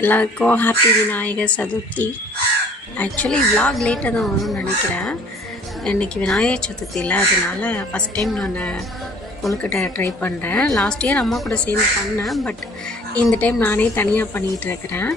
எல்லாருக்கும் happy Vinayagar Chathurthi actually vlog லேட்டாக தான் வரும்னு நினைக்கிறேன். இன்றைக்கி விநாயகர் சதுர்த்தி இல்லை அதனால ஃபஸ்ட் டைம் நான் கொழுக்கட்டை ட்ரை பண்ணுறேன் லாஸ்ட் இயர் அம்மா கூட சேர்ந்து பண்ணேன் பட் இந்த டைம் நானே தனியாக பண்ணிக்கிட்டு இருக்கிறேன்.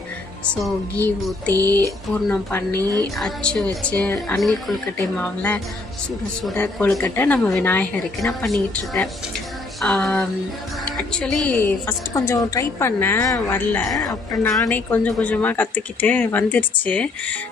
ஸோ கீ ஊற்றி பூர்ணம் பண்ணி அச்சு வச்சு அணில் கொழுக்கட்டை மாவில் சுட சுட கொழுக்கட்டை நம்ம விநாயகருக்கு நான் பண்ணிக்கிட்டு இருக்கேன். ஆக்சுவலி ஃபஸ்ட்டு கொஞ்சம் ட்ரை பண்ணேன் வரல. அப்புறம் நானே கொஞ்சம் கொஞ்சமாக கற்றுக்கிட்டு வந்துருச்சு.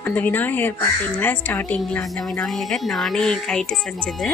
அந்த விநாயகர் பார்த்தீங்களா ஸ்டார்டிங்கில் அந்த விநாயகர் நானே கைட்டு செஞ்சது.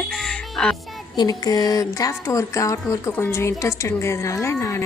எனக்கு கிராஃப்ட் ஒர்க் ஆர்ட் ஒர்க்கு கொஞ்சம் இன்ட்ரெஸ்ட்டுங்கிறதுனால நான்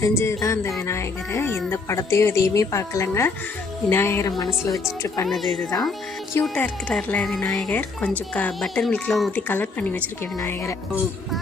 செஞ்சது தான் அந்த விநாயகர். எந்த படத்தையும் எதையுமே பார்க்கலங்க. விநாயகரை மனசில் வச்சுட்டு பண்ணது இதுதான். க்யூட்டாக இருக்கிறார்ல விநாயகர். கொஞ்சம் க பட்டர் மில்க்லாம் ஊற்றி கலர் பண்ணி வச்சுருக்கேன் விநாயகரை.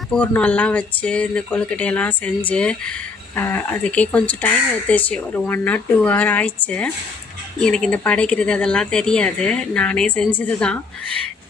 போர் நாள்லாம் வச்சு இந்த கொழுக்கட்டையெல்லாம் செஞ்சு அதுக்கே கொஞ்சம் டைம் எடுத்துச்சு. ஒரு ஒன் ஆர் டூ ஹவர் ஆயிடுச்சு. எனக்கு இந்த படைக்கிறது அதெல்லாம் தெரியாது. நானே செஞ்சது தான்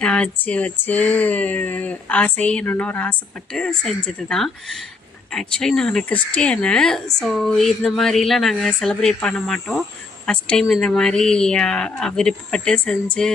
வச்சு வச்சு ஆ- செய்யணும்னு ஒரு ஆசைப்பட்டு செஞ்சது தான் ஆக்சுவலி நான் கிறிஸ்டியனு ஸோ இந்த மாதிரிலாம் நாங்கள் செலிப்ரேட் பண்ண மாட்டோம். ஃபஸ்ட் டைம் இந்த மாதிரி விருப்பப்பட்டு செஞ்சு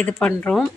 இது பண்ணுறோம்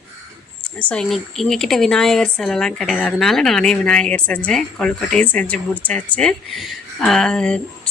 ஸோ எங்கள் எங்ககிட்ட விநாயகர் சிலைலாம் கிடையாது. அதனால நானே விநாயகர் செஞ்சேன். கொழுக்கட்டையும் செஞ்சு முடிச்சாச்சு.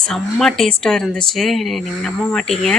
செம்ம டேஸ்ட்டாக இருந்துச்சு. நீங்கள் நம்ப மாட்டீங்க.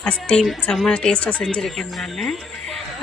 ஃபஸ்ட் டைம் செம்ம டேஸ்ட்டாக செஞ்சுருக்கேன் நான்.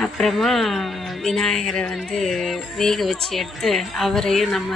அப்புறமா விநாயகரை வந்து வேக வச்சு எடுத்து அவரையும் நம்ம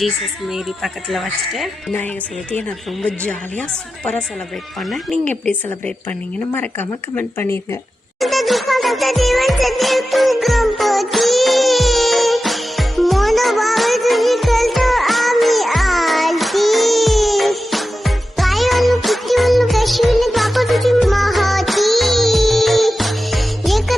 ஜீசஸ் மேரி பக்கத்தில் வச்சுட்டு விநாயகர் சதுர்த்தியை நான் ரொம்ப ஜாலியாக சூப்பராக செலிப்ரேட் பண்ணேன். நீங்கள் எப்படி செலிப்ரேட் பண்ணீங்கன்னு மறக்காமல் கமெண்ட் பண்ணிடுங்க